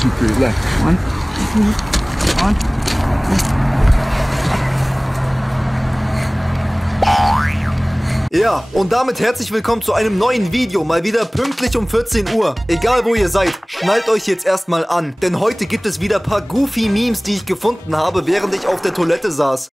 two, three, left. One, two, one. Ja, und damit herzlich willkommen zu einem neuen Video, mal wieder pünktlich um 14 Uhr. Egal wo ihr seid, schnallt euch jetzt erstmal an, denn heute gibt es wieder ein paar goofy Memes, die ich gefunden habe, während ich auf der Toilette saß.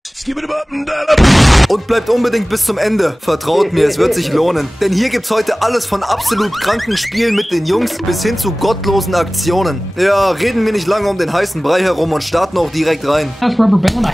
Und bleibt unbedingt bis zum Ende. Vertraut mir, es wird sich lohnen. Denn hier gibt's heute alles von absolut kranken Spielen mit den Jungs bis hin zu gottlosen Aktionen. Ja, reden wir nicht lange um den heißen Brei herum und starten auch direkt rein. That's rubber band.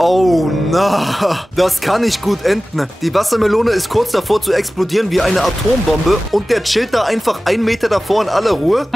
Oh na, das kann nicht gut enden. Die Wassermelone ist kurz davor zu explodieren wie eine Atombombe und der chillt da einfach einen Meter davor in aller Ruhe.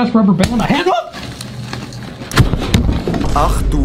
Ach du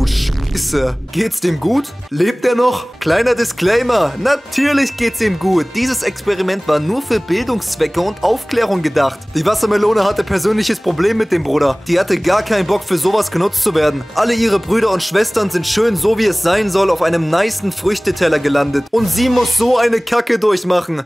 Scheiße. Geht's dem gut? Lebt er noch? Kleiner Disclaimer. Natürlich geht's ihm gut. Dieses Experiment war nur für Bildungszwecke und Aufklärung gedacht. Die Wassermelone hatte persönliches Problem mit dem Bruder. Die hatte gar keinen Bock für sowas genutzt zu werden. Alle ihre Brüder und Schwestern sind schön so wie es sein soll auf einem nicen Früchteteller gelandet. Und sie muss so eine Kacke durchmachen.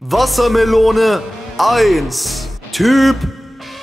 Wassermelone 1. Typ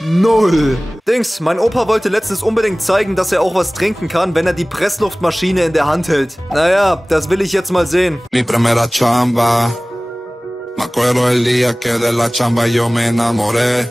0. Dings, mein Opa wollte letztens unbedingt zeigen, dass er auch was trinken kann, wenn er die Pressluftmaschine in der Hand hält. Naja, das will ich jetzt mal sehen. Mi primera chamba. Me acuerdo el día que de la chamba yo me enamoré.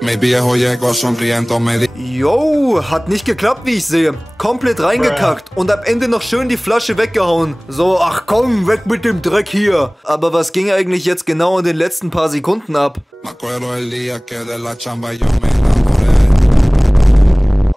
Mi viejo llegó sonriendo, me dijo. Yo, hat nicht geklappt, wie ich sehe. Komplett reingekackt und am Ende noch schön die Flasche weggehauen. So, ach komm, weg mit dem Dreck hier. Aber was ging eigentlich jetzt genau in den letzten paar Sekunden ab? Me acuerdo el día que de la chamba yo me.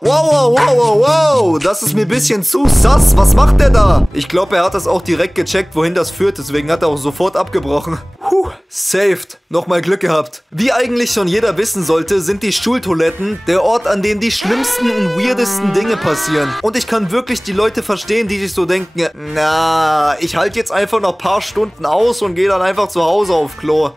Wow, wow, wow, wow, wow, das ist mir ein bisschen zu sass. Was macht der da? Ich glaube, er hat das auch direkt gecheckt, wohin das führt. Deswegen hat er auch sofort abgebrochen. Puh, saved. Nochmal Glück gehabt. Wie eigentlich schon jeder wissen sollte, sind die Schultoiletten der Ort, an dem die schlimmsten und weirdesten Dinge passieren. Und ich kann wirklich die Leute verstehen, die sich so denken, na, ich halte jetzt einfach noch ein paar Stunden aus und gehe dann einfach zu Hause auf Klo.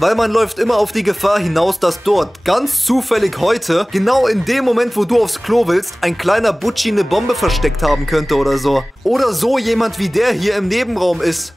Weil man läuft immer auf die Gefahr hinaus, dass dort, ganz zufällig heute, genau in dem Moment, wo du aufs Klo willst, ein kleiner Butchi eine Bombe versteckt haben könnte oder so. Oder so jemand wie der hier im Nebenraum ist.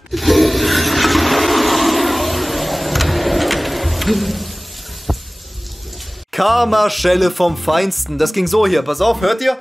Karma-Schelle vom Feinsten. Das ging so hier. Pass auf, hört ihr?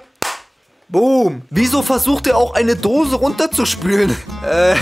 Boom. Wieso versucht er auch eine Dose runterzuspülen? Äh,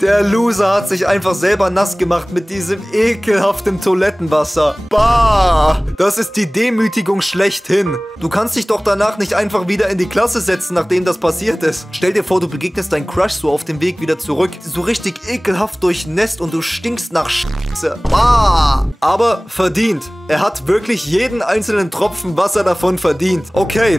der Loser hat sich einfach selber nass gemacht mit diesem ekelhaften Toilettenwasser. Bah! Das ist die Demütigung schlechthin. Du kannst dich doch danach nicht einfach wieder in die Klasse setzen, nachdem das passiert ist. Stell dir vor, du begegnest deinen Crush so auf dem Weg wieder zurück. So richtig ekelhaft durchnässt und du stinkst nach Scheiße. Bah! Aber verdient. Er hat wirklich jeden einzelnen Tropfen Wasser davon verdient. Okay,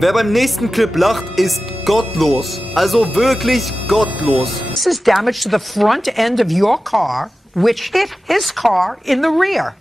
wer beim nächsten Clip lacht, ist gottlos. Also wirklich gottlos. This is damage to the front end of your car, which hit his car in the rear.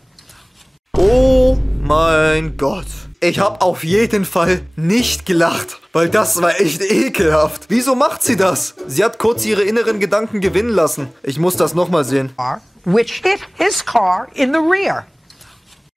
Oh mein Gott. Ich habe auf jeden Fall nicht gelacht, weil das war echt ekelhaft. Wieso macht sie das? Sie hat kurz ihre inneren Gedanken gewinnen lassen. Ich muss das nochmal sehen. Car, which hit his car in the rear.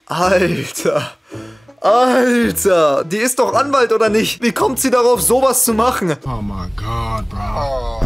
Alter. Alter, die ist doch Anwalt oder nicht? Wie kommt sie darauf, sowas zu machen? Oh my God, bro.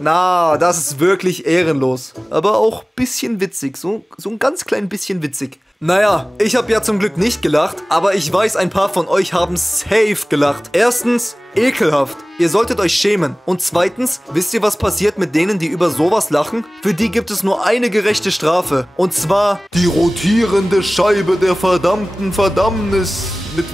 Na, das ist wirklich ehrenlos. Aber auch bisschen witzig. So, so ein ganz klein bisschen witzig. Naja, ich habe ja zum Glück nicht gelacht, aber ich weiß, ein paar von euch haben safe gelacht. Erstens, ekelhaft. Ihr solltet euch schämen. Und zweitens, wisst ihr, was passiert mit denen, die über sowas lachen? Für die gibt es nur eine gerechte Strafe. Und zwar die rotierende Scheibe der verdammten Verdammnis mit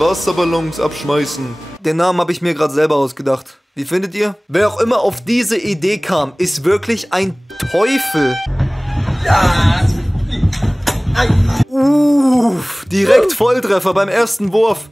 Wasserballons abschmeißen. Den Namen habe ich mir gerade selber ausgedacht. Wie findet ihr? Wer auch immer auf diese Idee kam, ist wirklich ein Teufel. Uff, direkt Volltreffer beim ersten Wurf.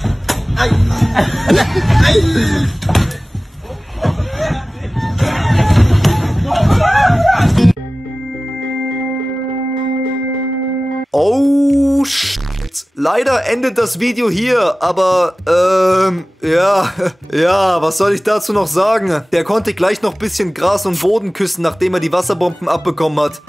Leider endet das Video hier, aber, ähm, ja, ja, was soll ich dazu noch sagen? Der konnte gleich noch ein bisschen Gras und Boden küssen, nachdem er die Wasserbomben abbekommen hat.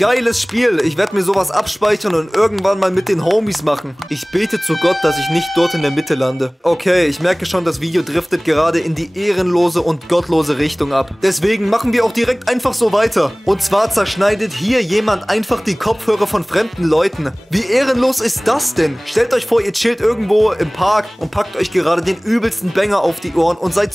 Geiles Spiel. Ich werde mir sowas abspeichern und irgendwann mal mit den Homies machen. Ich bete zu Gott, dass ich nicht dort in der Mitte lande. Okay, ich merke schon, das Video driftet gerade in die ehrenlose und gottlose Richtung ab. Deswegen machen wir auch direkt einfach so weiter. Und zwar zerschneidet hier jemand einfach die Kopfhörer von fremden Leuten. Wie ehrenlos ist das denn? Stellt euch vor, ihr chillt irgendwo im Park und packt euch gerade den übelsten Banger auf die Ohren und seid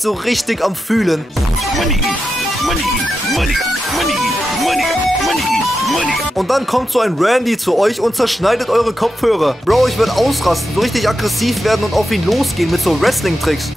so richtig am Fühlen. money, money, money, money, money. Und dann kommt so ein Randy zu euch und zerschneidet eure Kopfhörer. Bro, ich würde ausrasten, so richtig aggressiv werden und auf ihn losgehen mit so Wrestling-Tricks.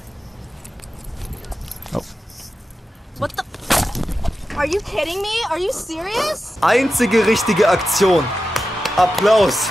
What the? Are you kidding me? Are you serious? Einzige richtige Aktion. Applaus.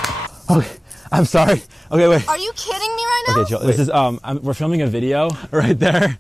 Okay, I'm sorry. Okay, wait. Are you kidding me right now? Okay, Jill, this is um, I'm, we're filming a video right there.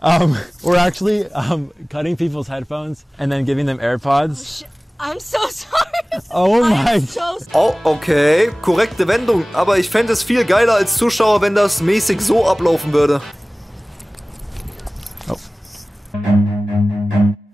Um, we're actually um, cutting people's headphones and then giving them AirPods. I'm so sorry. Oh my! I'm so. Oh, okay. Korrekte Wendung. Aber ich fände es viel geiler als Zuschauer, wenn das mäßig so ablaufen würde.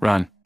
Run.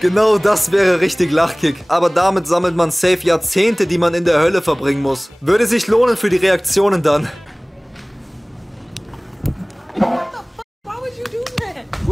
Genau das wäre richtig Lachkick. Aber damit sammelt man safe Jahrzehnte, die man in der Hölle verbringen muss. Würde sich lohnen für die Reaktionen dann.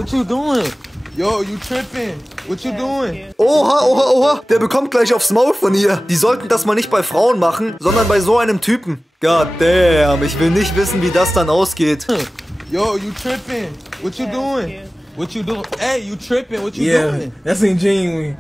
What you doing? Yo, you tripping? What you doing? Oha, oha, oha. Der bekommt gleich aufs Maul von ihr. Die sollten das mal nicht bei Frauen machen, sondern bei so einem Typen. God damn, ich will nicht wissen, wie das dann ausgeht. Yo, you tripping? What you doing? What you doing? Hey, you tripping? What you doing? That's ingenuine.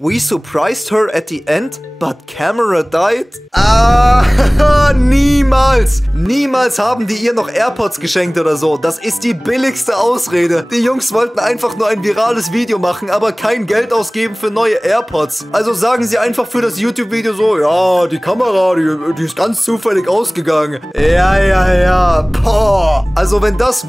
We surprised her at the end, but camera died? Ah, niemals! Niemals haben die ihr noch AirPods geschenkt oder so. Das ist die billigste Ausrede. Die Jungs wollten einfach nur ein virales Video machen, aber kein Geld ausgeben für neue AirPods. Also sagen sie einfach für das YouTube-Video so, ja, die Kamera, die, die ist ganz zufällig ausgegangen. Ja, ja, ja. Boah. Also wenn das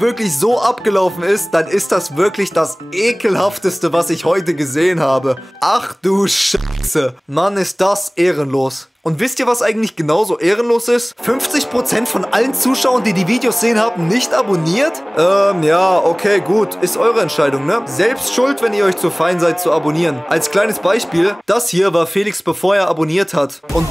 wirklich so abgelaufen ist, dann ist das wirklich das ekelhafteste, was ich heute gesehen habe. Ach du Scheiße. Mann, ist das ehrenlos. Und wisst ihr, was eigentlich genauso ehrenlos ist? 50% von allen Zuschauern, die die Videos sehen, haben nicht abonniert? Ähm, ja, okay, gut. Ist eure Entscheidung, ne? Selbst schuld, wenn ihr euch zu fein seid zu abonnieren. Als kleines Beispiel, das hier war Felix, bevor er abonniert hat. Und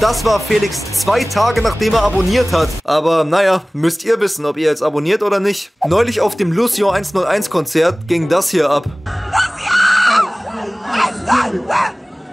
das war Felix zwei Tage, nachdem er abonniert hat. Aber naja, müsst ihr wissen, ob ihr jetzt abonniert oder nicht. Neulich auf dem Lucio 101 Konzert ging das hier ab.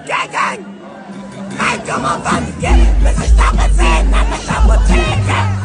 digging! Make a again, get it, Mr. Stop it, saying nothing, so we'll take the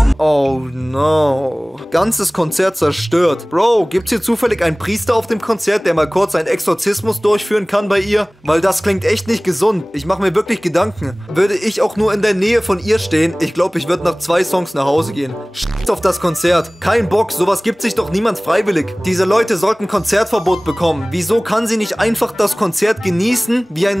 Oh no. Ganzes Konzert zerstört. Bro, gibt's hier zufällig einen Priester auf dem Konzert, der mal kurz einen Exorzismus durchführen kann bei ihr? Weil das klingt echt nicht gesund. Ich mache mir wirklich Gedanken. Würde ich auch nur in der Nähe von ihr stehen, ich glaube, ich würde nach zwei Songs nach Hause gehen. Scheiß auf das Konzert. Kein Bock, sowas gibt sich doch niemand freiwillig. Diese Leute sollten Konzertverbot bekommen. Wieso kann sie nicht einfach das Konzert genießen wie ein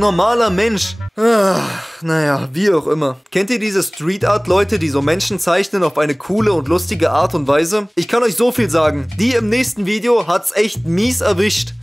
normaler Mensch? Ah, naja, wie auch immer. Kennt ihr diese Street Art Leute, die so Menschen zeichnen auf eine coole und lustige Art und Weise? Ich kann euch so viel sagen. Die im nächsten Video hat's echt mies erwischt.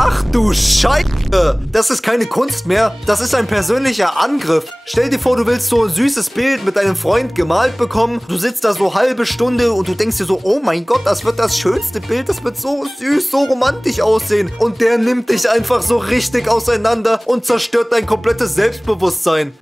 Ach du Scheiße! Das ist keine Kunst mehr. Das ist ein persönlicher Angriff. Stell dir vor, du willst so ein süßes Bild mit deinem Freund gemalt bekommen. Du sitzt da so halbe Stunde und du denkst dir so, oh mein Gott, das wird das schönste Bild. Das wird so süß, so romantisch aussehen. Und der nimmt dich einfach so richtig auseinander und zerstört dein komplettes Selbstbewusstsein.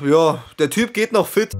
Ja, der Typ geht noch fit.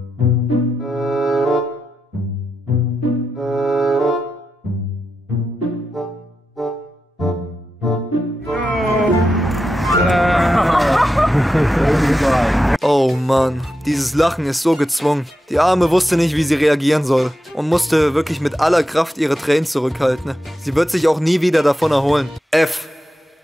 Oh Mann, dieses Lachen ist so gezwungen. Die Arme wusste nicht, wie sie reagieren soll und musste wirklich mit aller Kraft ihre Tränen zurückhalten. Sie wird sich auch nie wieder davon erholen. F.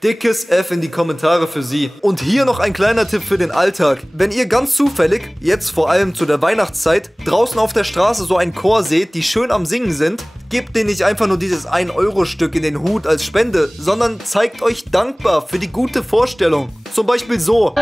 Dickes F in die Kommentare für sie. Und hier noch ein kleiner Tipp für den Alltag. Wenn ihr ganz zufällig, jetzt vor allem zu der Weihnachtszeit, draußen auf der Straße so einen Chor seht, die schön am Singen sind, gebt denen nicht einfach nur dieses 1-Euro-Stück in den Hut als Spende, sondern zeigt euch dankbar für die gute Vorstellung. Zum Beispiel so.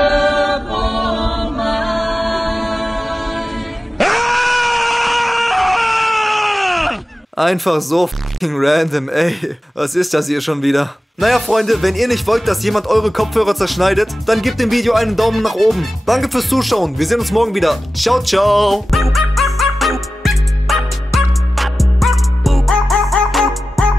Einfach so fucking random, ey. Was ist das hier schon wieder? Naja, Freunde, wenn ihr nicht wollt, dass jemand eure Kopfhörer zerschneidet, dann gebt dem Video einen Daumen nach oben. Danke fürs Zuschauen. Wir sehen uns morgen wieder. Ciao, ciao.